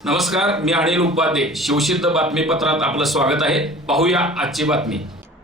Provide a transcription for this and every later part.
नमस्कार मी अनिल उपाध्ये. शिवसिद्ध बातमीपत्रात आपलं स्वागत आहे. पाहूया आजची बातमी.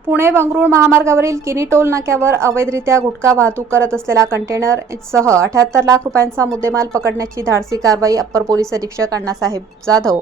पुणे बंगळूर महामार्गावरील किनी टोल नाक्यावर अवैधरित्या गुटखा वाहतूक करत असलेला कंटेनर सह अठ्याहत्तर लाख रुपयांचा मुद्देमाल पकडण्याची धाडसी कारवाई अप्पर पोलीस अधीक्षक अण्णासाहेब जाधव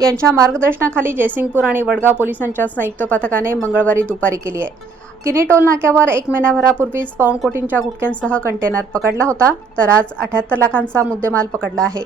यांच्या मार्गदर्शनाखाली जयसिंगपूर आणि वडगाव पोलिसांच्या संयुक्त पथकाने मंगळवारी दुपारी केली आहे. किनी टोल नाक्यावर एक महिन्याभरापूर्वीच पाऊण कोटींच्या गुटख्यांसह कंटेनर पकडला होता तर आज अठ्याहत्तर लाखांचा मुद्देमाल पकडला आहे.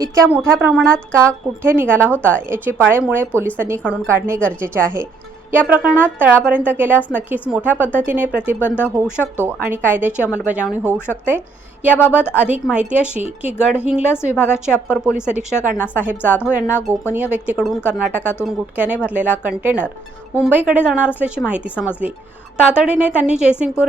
इतक्या मोठ्या प्रमाणात का कुठे निघाला होता याची पाळेमुळे पोलिसांनी खणून काढणे गरजेचे आहे. या प्रकरणात तळापर्यंत केल्यास नक्कीच मोठ्या पद्धतीने प्रतिबंध होऊ शकतो आणि कायद्याची अंमलबजावणी होऊ शकते. याबाबत अधिक माहिती अशी की गडहिंग्लज विभागाचे अप्पर पोलीस अधीक्षक अण्णासाहेब जाधव यांना गोपनीय व्यक्तीकडून कर्नाटकातून गुटख्याने भरलेला कंटेनर मुंबईकडे जाणार असल्याची माहिती समजली. तातडीने त्यांनी जयसिंगपूर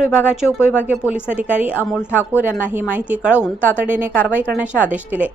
विभागाचे उपविभागीय पोलीस अधिकारी अमोल ठाकूर यांना ही माहिती कळवून तातडीने कारवाई करण्याचे आदेश दिले.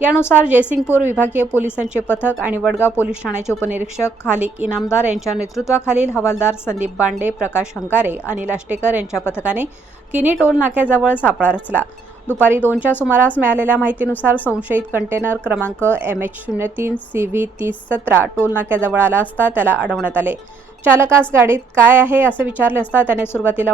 यानुसार जयसिंगपूर विभागीय पोलिसांचे पथक आणि वडगाव पोलीस ठाण्याचे उपनिरीक्षक खालिक इनामदार यांच्या नेतृत्वाखालील हवालदार संदीप बांडे प्रकाश हंकारे अनिल आष्टेकर यांच्या पथकाने किनी टोल नाक्याजवळ सापळा रचला. दुपारी दोनच्या सुमारास मिळालेल्या माहितीनुसार संशयित कंटेनर क्रमांक एम एच शून्य तीन सी व्ही तीस सतरा टोल नाक्याजवळ आला असता त्याला अडवण्यात आले. चालकास गाडीत काय आहे असं विचारले असता त्याने सुरुवातीला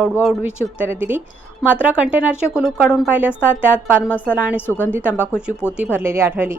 उडवाउडवीची उत्तरे दिली. मात्र कंटेनरचे कुलूप काढून पाहिले असता त्यात पान मसाला आणि सुगंधी तंबाखूची पोती भरलेली आढळली.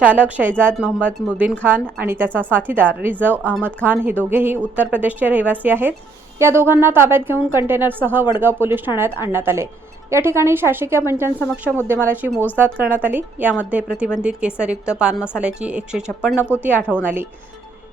चालक शहजाद मोहम्मद मुबिन खान आणि त्याचा साथीदार रिझव अहमद खान हे दोघेही उत्तर प्रदेशचे रहिवासी आहेत. या दोघांना ताब्यात घेऊन कंटेनरसह वडगाव पोलीस ठाण्यात आणण्यात आले. या ठिकाणी शासकीय पंचांसमक्ष मुद्देमालाची मोजदाद करण्यात आली. यामध्ये प्रतिबंधित केसरयुक्त पान मसाल्याची एकशे छप्पन्न पोती आढळून आली.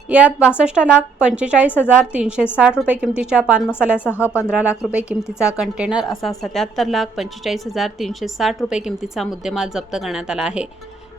यात बासष्ट लाख पंचेचाळीस हजार तीनशे साठ रुपये किमतीच्या पान मसाल्यासह पंधरा लाख रुपये किमतीचा कंटेनर असा सत्याहत्तर लाख पंचेचाळीस हजार तीनशे साठ रुपये किमतीचा मुद्देमाल जप्त करण्यात आला आहे.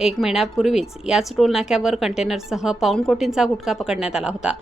एक महिन्यापूर्वीच याच टोल नाक्यावर कंटेनरसह पाऊण कोटींचा गुटखा पकडण्यात आला होता.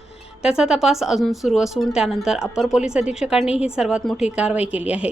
त्याचा तपास अजून सुरू असून त्यानंतर अप्पर पोलीस अधीक्षकांनी ही सर्वात मोठी कारवाई केली आहे.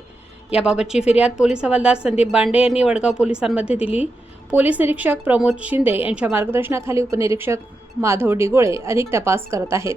याबाबतची फिर्याद पोलीस हवालदार संदीप बांडे यांनी वडगाव पोलिसांमध्ये दिली. पोलीस निरीक्षक प्रमोद शिंदे यांच्या मार्गदर्शनाखाली उपनिरीक्षक माधव डिगोळे अधिक तपास करत आहेत.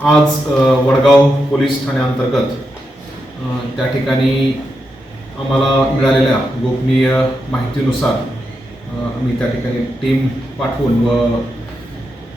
आज वडगाव पोलीस ठाण्याअंतर्गत त्या ठिकाणी आम्हाला मिळालेल्या गोपनीय माहितीनुसार आम्ही त्या ठिकाणी टीम पाठवून व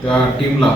त्या टीमला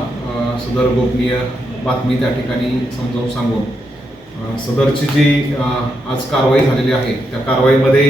सदर गोपनीय बातमी त्या ठिकाणी समजावून सांगून सदरची जी आज कारवाई झालेली आहे त्या कारवाईमध्ये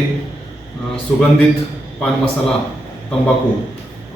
सुगंधित पान मसाला तंबाखू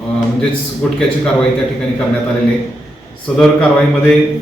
म्हणजेच गुटख्याची कारवाई त्या ठिकाणी करण्यात आलेली आहे. सदर कारवाईमध्ये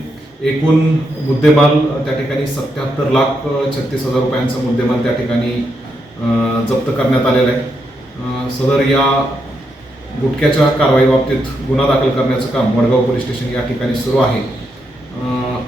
एकूण मुद्देमाल त्या ठिकाणी सत्याहत्तर लाख छत्तीस हजार रुपयांचा मुद्देमाल त्या ठिकाणी जप्त करण्यात आलेला आहे. सदर या गुटख्याच्या कारवाई बाबतीत गुन्हा दाखल करण्याचं काम वडगाव पोलीस स्टेशन या ठिकाणी सुरू आहे.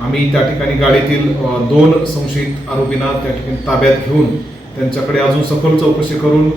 आम्ही त्या ठिकाणी गाडीतील दोन संशयित आरोपींना त्या ठिकाणी ताब्यात घेऊन त्यांच्याकडे अजून सखोल चौकशी करून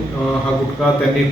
हा गुटखा त्यांनी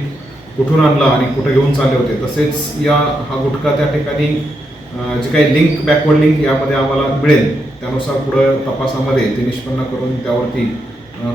कुठून आणला आणि कुठे घेऊन चालले होते. तसेच या हा गुटखा त्या ठिकाणी जे जी काही लिंक बॅकवर्ड लिंक यामध्ये आम्हाला मिळेल त्यानुसार पुढं तपासामध्ये ते निष्पन्न करून त्यावरती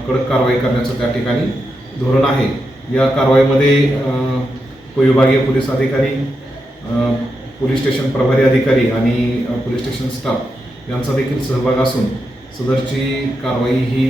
कडक कारवाई करण्याचं त्या ठिकाणी धोरण आहे. या कारवाईमध्ये विभागीय उपविभागीय पोलीस अधिकारी पोलीस स्टेशन प्रभारी अधिकारी आणि पोलीस स्टेशन स्टाफ यांचा देखील सहभाग असून सदरची कारवाई ही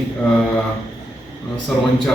सर्वांच्या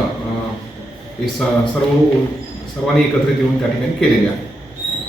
सर्व सर्वांनी एकत्रित येऊन त्या ठिकाणी केलेल्या आहे